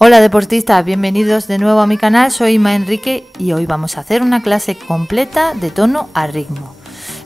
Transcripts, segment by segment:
Hola deportistas, bienvenidos de nuevo a mi canal, soy Ima Enrique y hoy vamos a hacer una clase completa de tono a ritmo.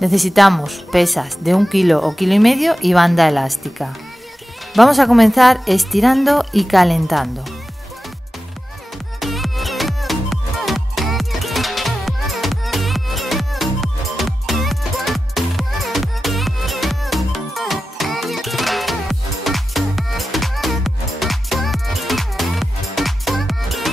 Necesitamos pesas de un kilo o kilo y medio y banda elástica. Vamos a comenzar estirando y calentando.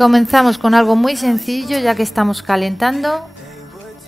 Comenzamos con algo muy sencillo ya que estamos calentando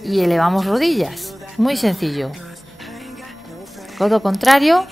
y elevamos rodillas. Muy sencillo. Codo contrario.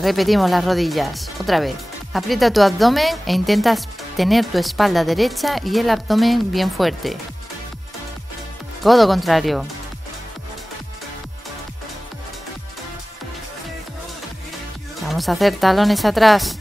repetimos las rodillas. Otra vez. Aprieta tu abdomen e intentas tener tu espalda derecha y el abdomen bien fuerte. Codo contrario. Vamos a hacer talones atrás.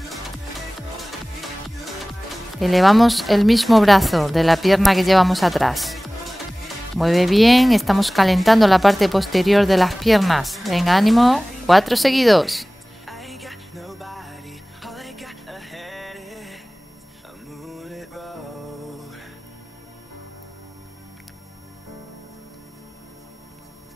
Elevamos el mismo brazo de la pierna que llevamos atrás. Mueve bien, estamos calentando la parte posterior de las piernas. Venga, ánimo. Cuatro seguidos.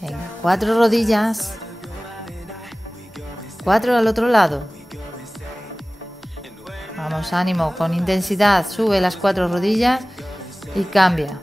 Venga, cuatro rodillas. Cuatro al otro lado. Vamos, ánimo, con intensidad. Sube las cuatro rodillas y cambia.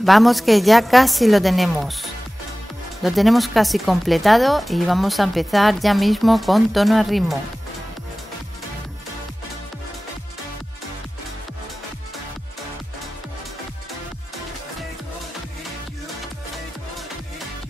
Vamos que ya casi lo tenemos. Lo tenemos casi completado y vamos a empezar ya mismo con tono a ritmo.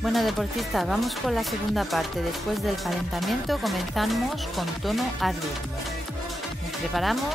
Bueno deportistas, vamos con la segunda parte. Después del calentamiento comenzamos con tono a ritmo. Nos preparamos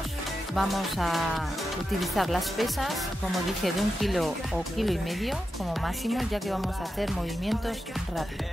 vamos a utilizar las pesas, como dije, de un kilo o kilo y medio como máximo, ya que vamos a hacer movimientos rápidos.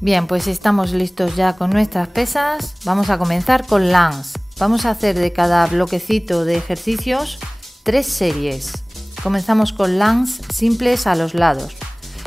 Bien, pues estamos listos ya con nuestras pesas. Vamos a comenzar con LANS. Vamos a hacer de cada bloquecito de ejercicios tres series. Comenzamos con LANS simples a los lados.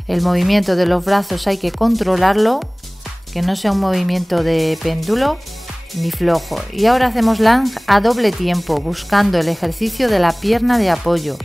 El movimiento de los brazos hay que controlarlo, que no sea un movimiento de péndulo ni flojo. Y ahora hacemos lunge a doble tiempo, buscando el ejercicio de la pierna de apoyo.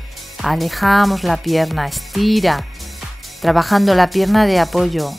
Alejamos la pierna, estira, trabajando la pierna de apoyo.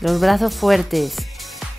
Los brazos fuertes.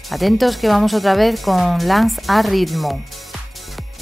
Atentos que vamos otra vez con lunge a ritmo.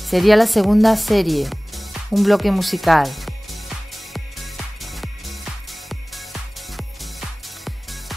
Sería la segunda serie, un bloque musical.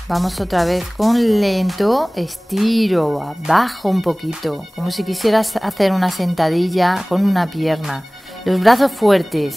Vamos otra vez con lento, estiro, abajo un poquito, como si quisieras hacer una sentadilla con una pierna. Los brazos fuertes,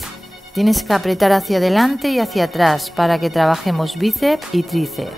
tienes que apretar hacia adelante y hacia atrás para que trabajemos bíceps y tríceps.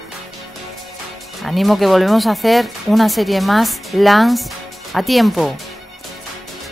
Animo que volvemos a hacer una serie más lance a tiempo.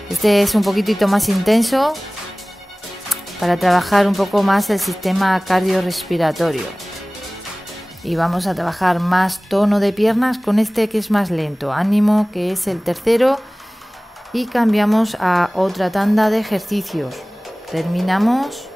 Este es un poquitito más intenso para trabajar un poco más el sistema cardiorrespiratorio y vamos a trabajar más tono de piernas con este que es más lento. Ánimo, que es el tercero y cambiamos a otra tanda de ejercicios. Terminamos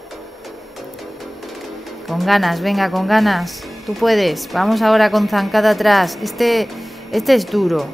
con ganas, venga, con ganas. Tú puedes. Vamos ahora con zancada atrás. Este, este es duro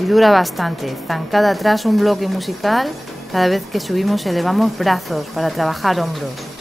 y dura bastante. Zancada atrás, un bloque musical. Cada vez que subimos elevamos brazos para trabajar hombros.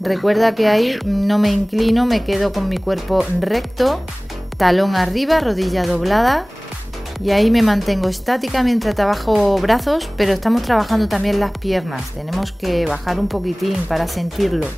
Recuerda que ahí no me inclino, me quedo con mi cuerpo recto, talón arriba, rodilla doblada y ahí me mantengo estática mientras trabajo brazos, pero estamos trabajando también las piernas. Tenemos que bajar un poquitín para sentirlo.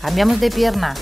Cambiamos de pierna.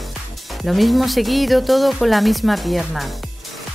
Lo mismo seguido, todo con la misma pierna.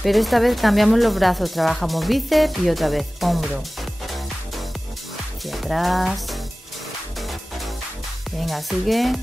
Pero esta vez cambiamos los brazos, trabajamos bíceps y otra vez hombro. Hacia atrás. Venga, sigue.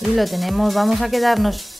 Y lo tenemos. Vamos a quedarnos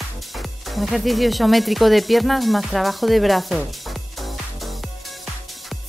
un ejercicio isométrico de piernas más trabajo de brazos.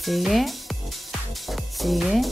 Sigue. Sigue.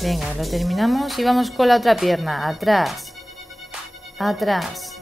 Venga, lo terminamos y vamos con la otra pierna. Atrás atrás.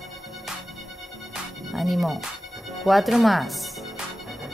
Ánimo. Cuatro más.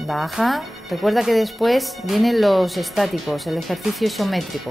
Baja. Recuerda que después vienen los estáticos, el ejercicio isométrico.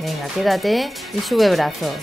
Venga, quédate y sube brazos.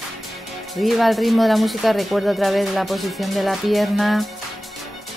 Arriba al ritmo de la música, recuerda otra vez la posición de la pierna.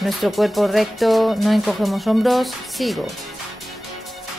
Nuestro cuerpo recto, no encogemos hombros, sigo.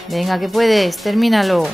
Venga, que puedes, termínalo.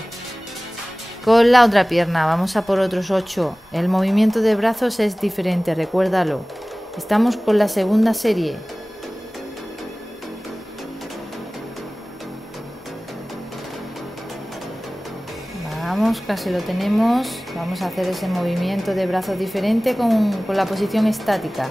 Con la otra pierna, vamos a por otros 8. El movimiento de brazos es diferente, recuérdalo. Estamos con la segunda serie. Casi lo tenemos. Vamos a hacer ese movimiento de brazos diferente con, la posición estática.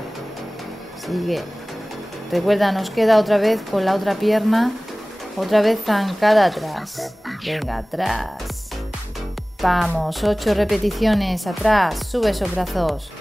Sigue. Recuerda, nos queda otra vez con la otra pierna. Otra vez zancada atrás. Venga, atrás. Vamos, 8 repeticiones atrás, sube esos brazos.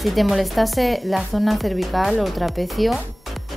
Si te molestase la zona cervical o trapecio,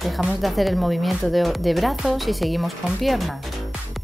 dejamos de hacer el movimiento de, brazos y seguimos con piernas.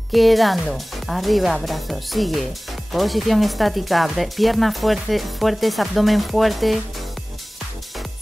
Quedando, arriba, brazos, sigue. Posición estática, piernas fuertes, abdomen fuerte.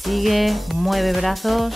Sigue, mueve brazos.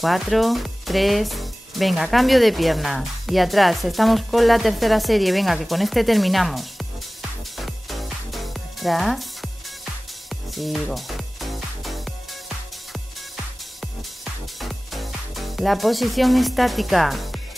4, 3, venga, cambio de pierna. Y atrás, estamos con la tercera serie, venga, que con este terminamos sigo. La posición estática,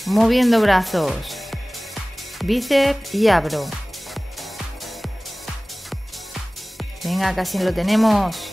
moviendo brazos, bíceps y abro. Casi lo tenemos.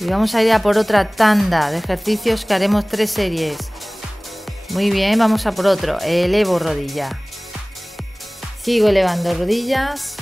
Y vamos a ir a por otra tanda de ejercicios que haremos tres series. Muy bien, vamos a por otro. Elevo rodilla. Sigo elevando rodillas.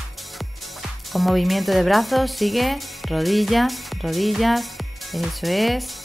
Con movimiento de brazos, sigue, rodillas, rodillas, eso es.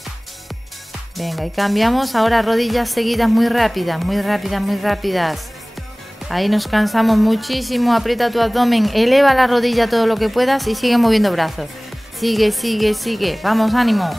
Venga, y cambiamos ahora rodillas seguidas muy rápidas, muy rápidas, muy rápidas. Ahí nos cansamos muchísimo, aprieta tu abdomen, eleva la rodilla todo lo que puedas y sigue moviendo brazos. Sigue, sigue, sigue, vamos, ánimo.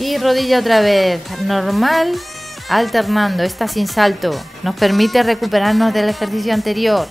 Y rodilla otra vez, normal, alternando, esta sin salto. Nos permite recuperarnos del ejercicio anterior.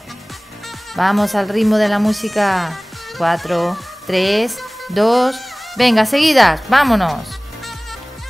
Vamos al ritmo de la música. 4, 3, 2. Venga, seguidas, vámonos.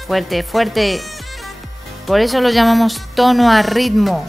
Fuerte, fuerte. Por eso lo llamamos tono a ritmo.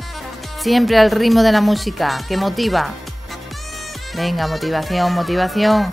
Siempre al ritmo de la música, que motiva. Venga, motivación, motivación.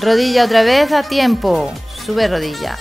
Rodilla otra vez a tiempo. Sube rodilla.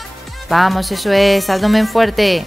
Vamos, eso es. Abdomen fuerte.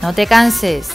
No te canses.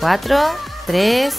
4, 3,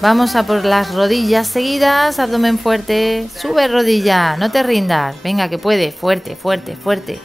vamos a por las rodillas seguidas, abdomen fuerte, sube rodilla, no te rindas, venga que puede, fuerte, fuerte, fuerte.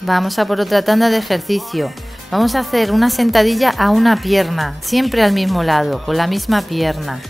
Vamos a por otra tanda de ejercicio. Vamos a hacer una sentadilla a una pierna, siempre al mismo lado, con la misma pierna.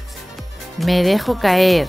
Me dejo caer,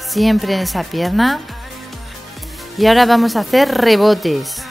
siempre en esa pierna, y ahora vamos a hacer rebotes.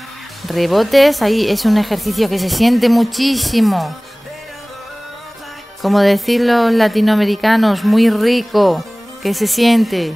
Rebotes, ahí es un ejercicio que se siente muchísimo. Como decir los latinoamericanos, muy rico, que se siente.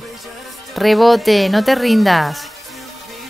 Rebote, no te rindas.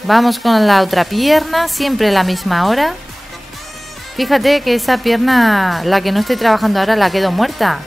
Vamos con la otra pierna, siempre la misma hora. Fíjate que esa pierna, la que no estoy trabajando ahora, la quedo muerta.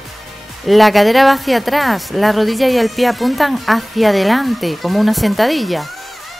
La cadera va hacia atrás, la rodilla y el pie apuntan hacia adelante, como una sentadilla.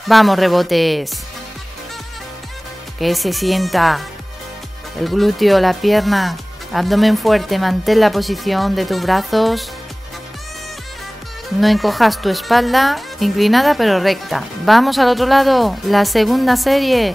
Vamos, rebotes. Que se sienta el glúteo, la pierna, abdomen fuerte, mantén la posición de tus brazos. No encojas tu espalda, inclinada pero recta. Vamos al otro lado, la segunda serie.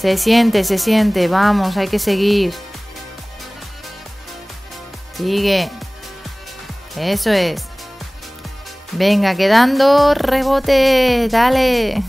Se siente, se siente, vamos, hay que seguir. Sigue. Eso es. Venga, quedando rebote, dale.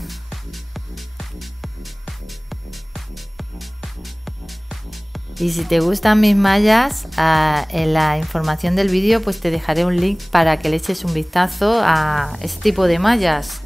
Y si te gustan mis mallas, ah, en la información del vídeo pues te dejaré un link para que le eches un vistazo a este tipo de mallas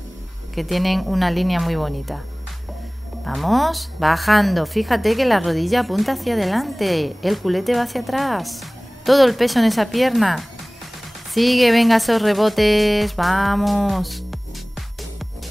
que tienen una línea muy bonita. Vamos, bajando. Fíjate que la rodilla apunta hacia adelante, el culete va hacia atrás. Todo el peso en esa pierna. Sigue, venga esos rebotes, vamos.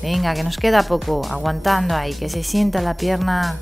Venga, que nos queda poco, aguantando ahí, que se sienta la pierna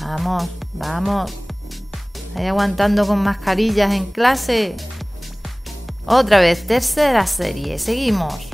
Vamos, vamos. Ahí aguantando con mascarillas en clase. Otra vez, tercera serie. Seguimos.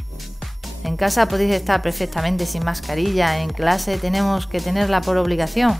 En casa podéis estar perfectamente sin mascarilla. En clase tenemos que tenerla por obligación.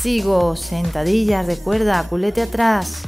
Sigo, sentadillas, recuerda, culete atrás.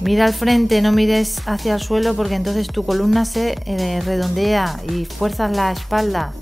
Mira al frente, no mires hacia el suelo porque entonces tu columna se eh, redondea y fuerzas la espalda.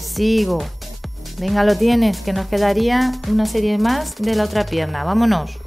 Sigo, Venga, lo tienes, que nos quedaría una serie más de la otra pierna. Vámonos.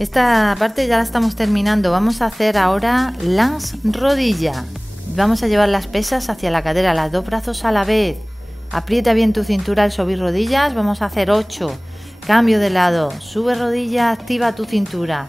Esta parte ya la estamos terminando. Vamos a hacer ahora lance rodilla. Vamos a llevar las pesas hacia la cadera, los dos brazos a la vez. Aprieta bien tu cintura al subir rodillas. Vamos a hacer 8. Cambio de lado. Sube rodilla, activa tu cintura.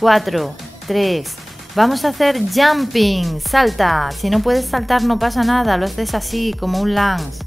4, 3. Vamos a hacer jumping. Salta. Si no puedes saltar no pasa nada. Lo haces así como un lance.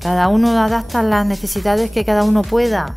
Cada uno adapta las necesidades que cada uno pueda.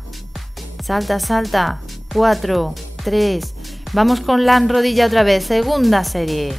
Salta, salta. 4, 3. Vamos con la rodilla otra vez. Segunda serie.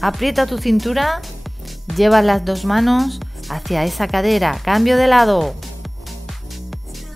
Aprieta tu cintura. Lleva las dos manos hacia esa cadera. Cambio de lado.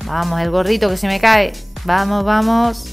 Vamos, el gorrito que se me cae. Vamos, vamos.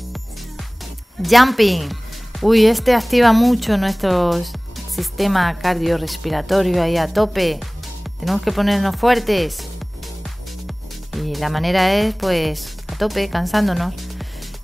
Jumping. Uy, este activa mucho nuestro sistema cardiorrespiratorio ahí a tope. Tenemos que ponernos fuertes. Y la manera es pues a tope, cansándonos.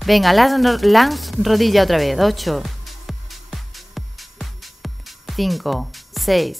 Venga, lance rodilla otra vez. 8, 5, 6.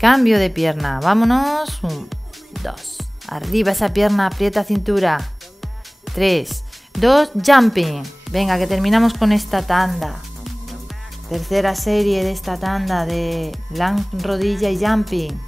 Cambio de pierna. Vámonos. 1, 2. Arriba esa pierna, aprieta cintura. 3, 2, jumping. Venga, que terminamos con esta tanda. Tercera serie de esta tanda de lance rodilla y jumping.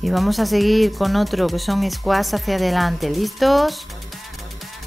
Y vamos a seguir con otro que son squats hacia adelante. ¿Listos?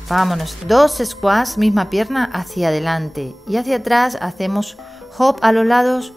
Vámonos, dos squats, misma pierna hacia adelante y hacia atrás hacemos hop a los lados.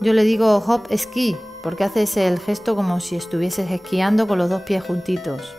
Yo le digo hop esquí porque haces el gesto como si estuvieses esquiando con los dos pies juntitos.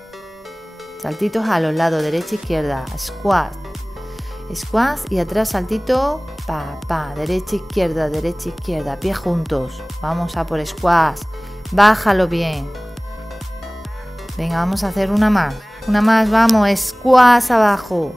Saltitos a los lados, derecha, izquierda, squat. Squat y atrás saltito, pa, pa, derecha, izquierda, derecha, izquierda, pies juntos. Vamos a por squat. Bájalo bien. Venga, vamos a hacer una más. Una más, vamos, squash abajo.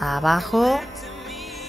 Abajo.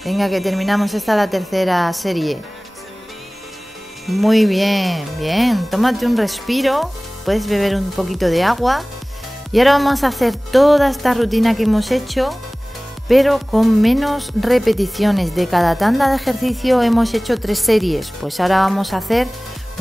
Venga, que terminamos esta la tercera serie. Muy bien, bien. Tómate un respiro. Puedes beber un poquito de agua. Y ahora vamos a hacer toda esta rutina que hemos hecho, pero con menos repeticiones. De cada tanda de ejercicio hemos hecho tres series. Pues ahora vamos a hacer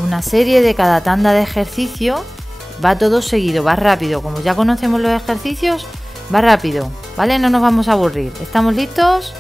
una serie de cada tanda de ejercicio. Va todo seguido, va rápido. Como ya conocemos los ejercicios, va rápido, ¿vale? No nos vamos a aburrir. ¿Estamos listos?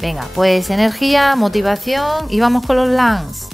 Venga, pues energía, motivación y vamos con los lands.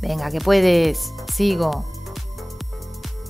Venga, que puedes. Sigo.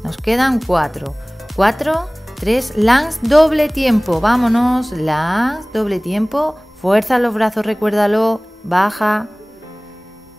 Nos quedan cuatro. 4, 3, Lance doble tiempo. Vámonos, Lance doble tiempo. Fuerza los brazos, recuérdalo. Baja.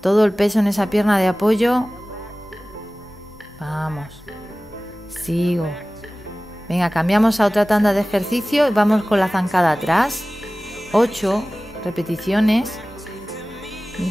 Todo el peso en esa pierna de apoyo. Vamos. Sigo. Venga, cambiamos a otra tanda de ejercicio vamos con la zancada atrás. 8 repeticiones.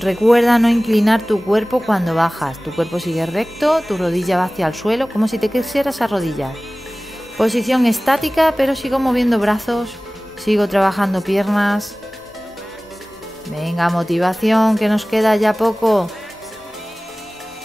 Recuerda no inclinar tu cuerpo cuando bajas. Tu cuerpo sigue recto, tu rodilla va hacia el suelo, como si te quisieras arrodillar. Posición estática, pero sigo moviendo brazos, sigo trabajando piernas. Venga, motivación, que nos queda ya poco.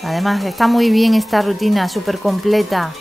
Además, está muy bien esta rutina, súper completa.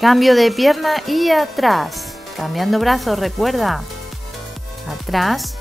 Cambio de pierna y atrás. Cambiando brazos, recuerda. Atrás,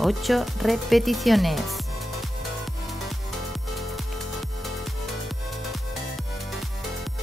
8 repeticiones.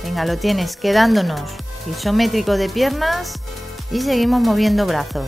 Venga, lo tienes, quedándonos isométrico de piernas y seguimos moviendo brazos.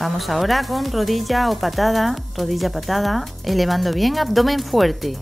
Vamos ahora con rodilla o patada, rodilla patada, elevando bien, abdomen fuerte.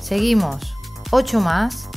Seguimos, 8 más.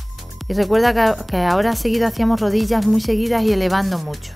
Y recuerda que, ahora seguido hacíamos rodillas muy seguidas y elevando mucho.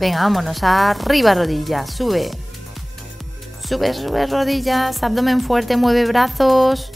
Venga, vámonos, arriba rodillas, sube. Sube, sube rodillas, abdomen fuerte, mueve brazos.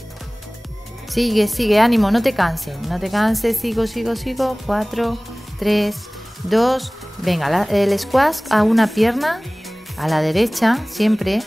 Sigue, sigue, ánimo, no te canses, no te canses, sigo, sigo, sigo. 4, 3, 2, venga, el squash a una pierna, a la derecha, siempre.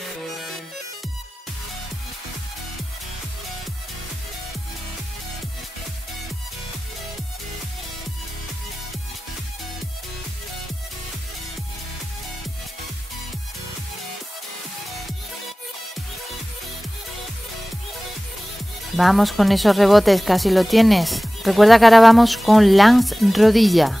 Vamos con esos rebotes, casi lo tienes. Recuerda que ahora vamos con lance rodilla,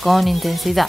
con intensidad.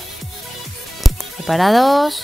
¿Preparados?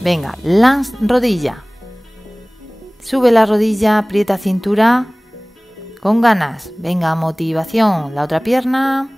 Venga, lance rodilla. Sube la rodilla, aprieta cintura. Con ganas. Venga, motivación. La otra pierna.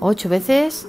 Ocho veces.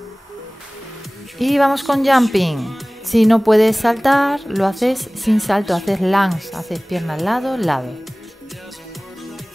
Y vamos con jumping. Si no puedes saltar, lo haces sin salto, haces lance, haces pierna al lado, lado.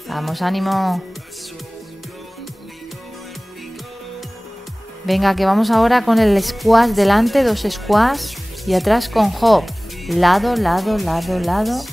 Vamos, ánimo. Venga, que vamos ahora con el squash delante, dos squash y atrás con hop. Lado, lado, lado, lado.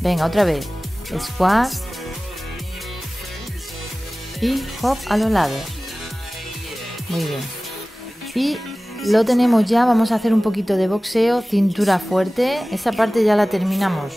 Venga, otra vez. Squash y hop a los lados. Muy bien. Y lo tenemos ya, vamos a hacer un poquito de boxeo, cintura fuerte, esa parte ya la terminamos.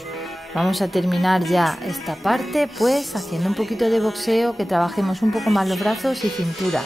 Vamos a terminar ya esta parte, pues haciendo un poquito de boxeo, que trabajemos un poco más los brazos y cintura.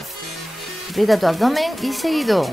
Aprieta tu abdomen y seguido.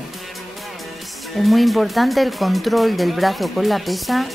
Es muy importante el control del brazo con la pesa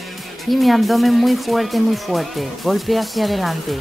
y mi abdomen muy fuerte, muy fuerte. Golpe hacia adelante.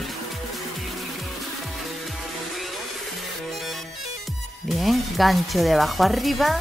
Bien, gancho de abajo arriba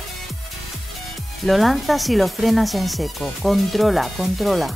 lo lanzas y lo frenas en seco. Controla, controla.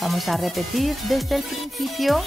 Vamos a repetir desde el principio.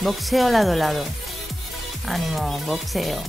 Boxeo lado a lado. Ánimo, boxeo.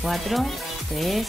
Cuatro, tres,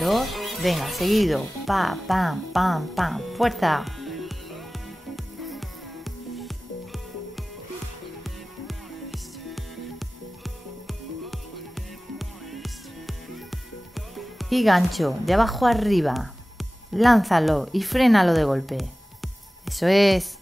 dos, venga, seguido. Pa, pam, pam, pam. Fuerza. Y gancho de abajo arriba. Lánzalo y frénalo de golpe. Eso es.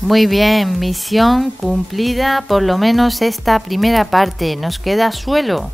Muy bien, misión cumplida, por lo menos esta primera parte. Nos queda suelo.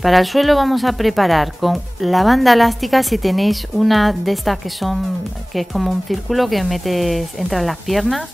Para el suelo vamos a preparar con la banda elástica si tenéis una de estas que son que es como un círculo que metes entre las piernas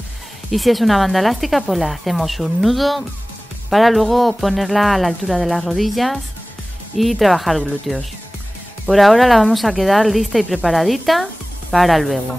y si es una banda elástica pues le hacemos un nudo para luego ponerla a la altura de las rodillas y trabajar glúteos. Por ahora la vamos a quedar lista y preparadita para luego.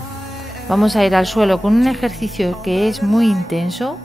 Vamos a ir al suelo con un ejercicio que es muy intenso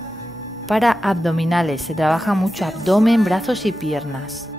para abdominales. Se trabaja mucho abdomen, brazos y piernas.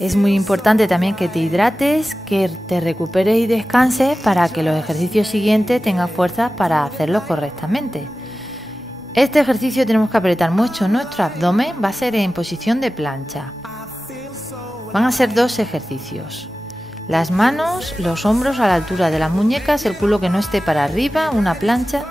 Es muy importante también que te hidrates, que te recuperes y descanses para que los ejercicios siguientes tengan fuerza para hacerlos correctamente. Este ejercicio tenemos que apretar mucho nuestro abdomen, va a ser en posición de plancha. Van a ser dos ejercicios. Las manos, los hombros a la altura de las muñecas, el culo que no esté para arriba, una plancha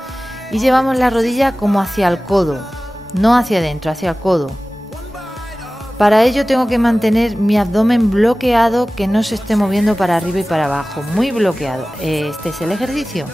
y llevamos la rodilla como hacia el codo, no hacia adentro, hacia el codo. Para ello tengo que mantener mi abdomen bloqueado, que no se esté moviendo para arriba y para abajo, muy bloqueado. Este es el ejercicio.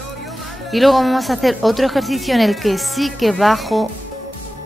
Y luego vamos a hacer otro ejercicio en el que sí que bajo,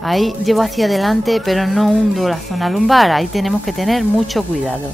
ahí llevo hacia adelante, pero no hundo la zona lumbar. Ahí tenemos que tener mucho cuidado.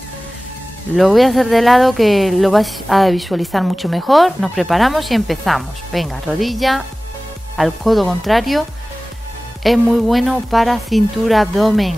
Lo voy a hacer de lado que lo vais a visualizar mucho mejor. Nos preparamos y empezamos. Venga, rodilla al codo contrario. Es muy bueno para cintura, abdomen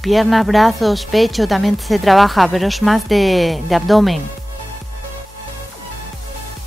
Piernas, brazos, pecho también se trabaja, pero es más de, abdomen.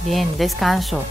Bien, descanso.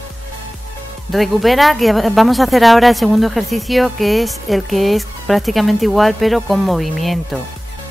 Recupera, que vamos a hacer ahora el segundo ejercicio, que es el que es prácticamente igual, pero con movimiento,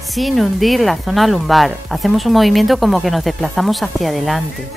sin hundir la zona lumbar. Hacemos un movimiento como que nos desplazamos hacia adelante,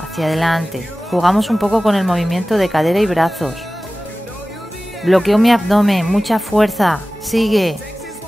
hacia adelante. Jugamos un poco con el movimiento de cadera y brazos. Bloqueo mi abdomen, mucha fuerza. Sigue,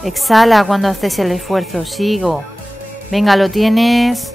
Exhala cuando haces el esfuerzo. Sigo. Venga, lo tienes.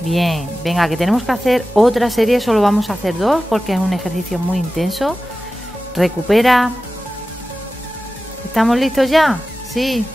Bien. Venga, que tenemos que hacer otra serie. Solo vamos a hacer dos porque es un ejercicio muy intenso. Recupera. ¿Estamos listos ya? Sí.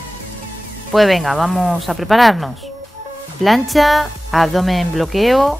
Pues venga, vamos a prepararnos. Plancha, abdomen bloqueo,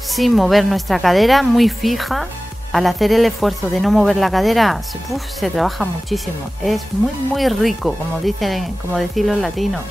sin mover nuestra cadera, muy fija, al hacer el esfuerzo de no mover la cadera, se trabaja muchísimo. Es muy, muy rico, como dicen, como decir los latinos.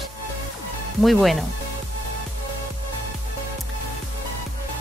Muy bueno.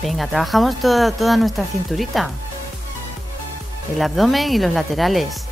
Venga, trabajamos toda, toda nuestra cinturita. El abdomen y los laterales.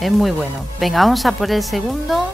Es muy bueno. Venga, vamos a por el segundo.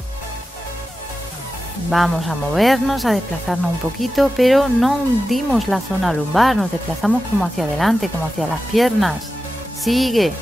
Vamos a movernos, a desplazarnos un poquito, pero no hundimos la zona lumbar, nos desplazamos como hacia adelante, como hacia las piernas. Sigue.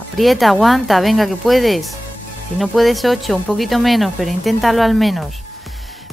Aprieta, aguanta, venga que puedes. Si no puedes 8, un poquito menos, pero inténtalo al menos.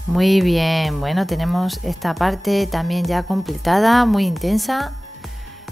Muy bien, bueno, tenemos esta parte también ya completada, muy intensa.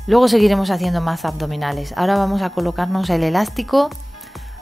Luego seguiremos haciendo más abdominales. Ahora vamos a colocarnos el elástico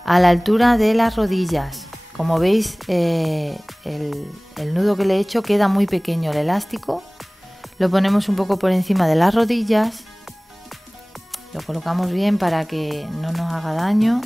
a la altura de las rodillas. Como veis, eh, el, el nudo que le he hecho queda muy pequeño el elástico. Lo ponemos un poco por encima de las rodillas lo colocamos bien para que no nos haga daño.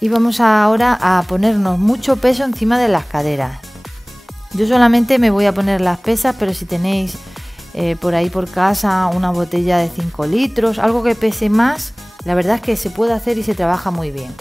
Y vamos ahora a ponernos mucho peso encima de las caderas. Yo solamente me voy a poner las pesas, pero si tenéis eh, por ahí por casa una botella de 5 litros, algo que pese más, la verdad es que se puede hacer y se trabaja muy bien.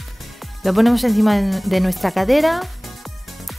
Lo ponemos encima de nuestra cadera,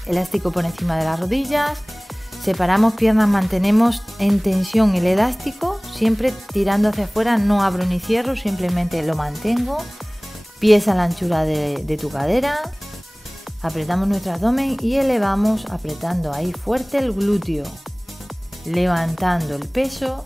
elástico por encima de las rodillas Separamos piernas, mantenemos en tensión el elástico, siempre tirando hacia afuera, no abro ni cierro, simplemente lo mantengo. Pies a la anchura de, tu cadera, apretamos nuestro abdomen y elevamos apretando ahí fuerte el glúteo, levantando el peso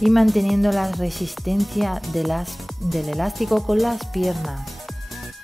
y manteniendo la resistencia de las, del elástico con las piernas.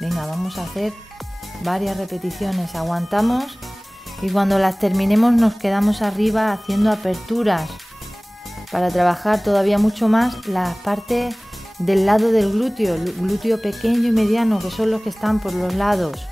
Venga, vamos a hacer varias repeticiones, aguantamos y cuando las terminemos nos quedamos arriba haciendo aperturas para trabajar todavía mucho más la parte del lado del glúteo, el glúteo pequeño y mediano que son los que están por los lados.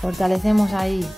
Fortalecemos ahí.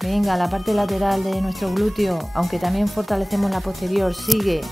Venga, la parte lateral de nuestro glúteo, aunque también fortalecemos la posterior, sigue.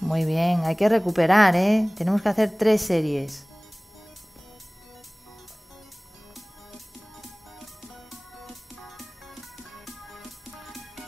Muy bien, hay que recuperar, ¿eh? Tenemos que hacer tres series.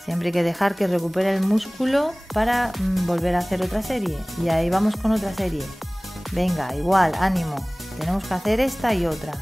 Siempre hay que dejar que recupere el músculo para mm, volver a hacer otra serie. Y ahí vamos con otra serie. Venga, igual, ánimo. Tenemos que hacer esta y otra.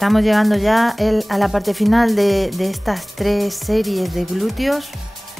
Estamos llegando ya a la parte final de, estas tres series de glúteos.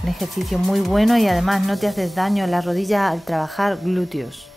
Un ejercicio muy bueno y además no te haces daño en la rodilla al trabajar glúteos.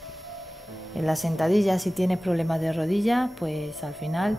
En la sentadilla, si tienes problemas de rodilla, pues al final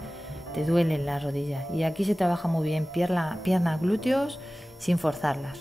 te duelen las rodillas. Y aquí se trabaja muy bien pierna, piernas, glúteos sin forzarlas.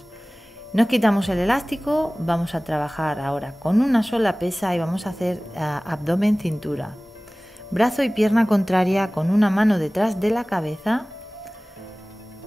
Nos quitamos el elástico, vamos a trabajar ahora con una sola pesa y vamos a hacer ah, abdomen, cintura brazo y pierna contraria con una mano detrás de la cabeza.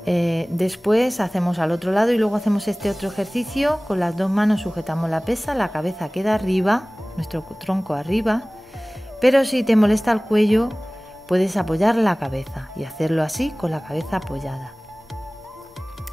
Eh, después hacemos al otro lado y luego hacemos este otro ejercicio. Con las dos manos sujetamos la pesa, la cabeza queda arriba, nuestro tronco arriba. Pero si te molesta el cuello, puedes apoyar la cabeza y hacerlo así con la cabeza apoyada.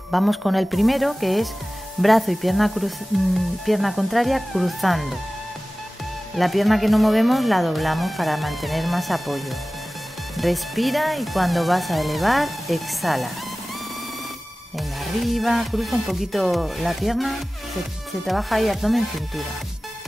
Vamos con el primero que es brazo y pierna, mm, pierna contraria cruzando. La pierna que no movemos la doblamos para mantener más apoyo. Respira y cuando vas a elevar, exhala. Venga, arriba, cruza un poquito la pierna, se, trabaja ahí abdomen, cintura.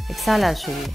Exhala al subir.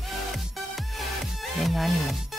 Venga, ánimo.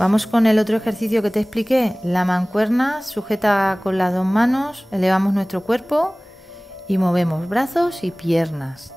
Vamos con el otro ejercicio que te expliqué. La mancuerna sujeta con las dos manos, elevamos nuestro cuerpo y movemos brazos y piernas.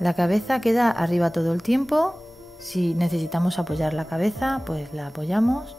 La cabeza queda arriba todo el tiempo. Si necesitamos apoyar la cabeza, pues la apoyamos.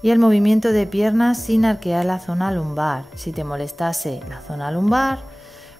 Y el movimiento de piernas sin arquear la zona lumbar. Si te molestase la zona lumbar,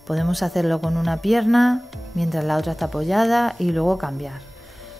podemos hacerlo con una pierna mientras la otra está apoyada y luego cambiar.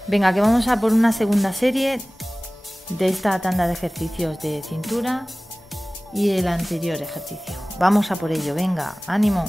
Venga, que vamos a por una segunda serie de esta tanda de ejercicios de cintura y el anterior ejercicio. Vamos a por ello, venga, ánimo.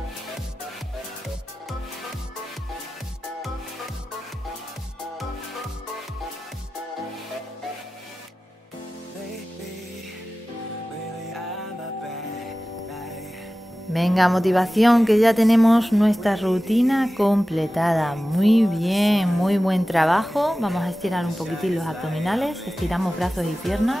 Venga, motivación, que ya tenemos nuestra rutina completada. Muy bien, muy buen trabajo. Vamos a estirar un poquitín los abdominales, estiramos brazos y piernas.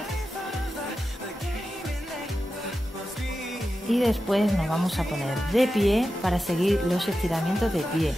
Y después nos vamos a poner de pie para seguir los estiramientos de pie.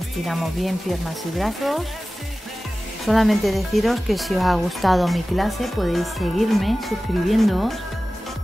Estiramos bien piernas y brazos. Solamente deciros que si os ha gustado mi clase podéis seguirme suscribiéndoos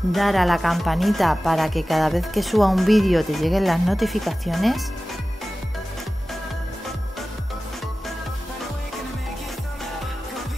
dar a la campanita para que cada vez que suba un vídeo te lleguen las notificaciones.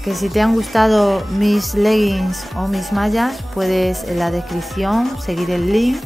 Que si te han gustado mis leggings o mis mallas, puedes en la descripción seguir el link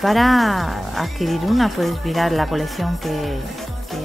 para adquirir una. Puedes mirar la colección que,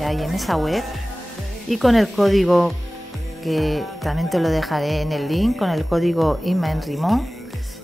hay en esa web y con el código que también te lo dejaré en el link, con el código Inma en Rimón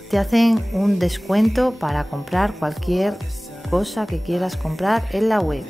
te hacen un descuento para comprar cualquier cosa que quieras comprar en la web.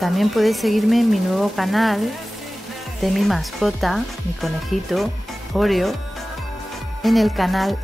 También puedes seguirme en mi nuevo canal de mi mascota, mi conejito Oreo, en el canal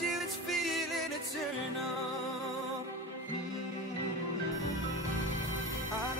Sandrax 999.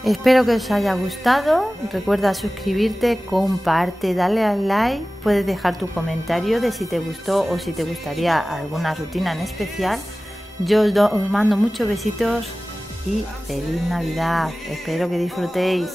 Espero que os haya gustado. Recuerda suscribirte, comparte, dale al like. Puedes dejar tu comentario de si te gustó o si te gustaría alguna rutina en especial. Yo os mando muchos besitos y feliz Navidad. Espero que disfrutéis.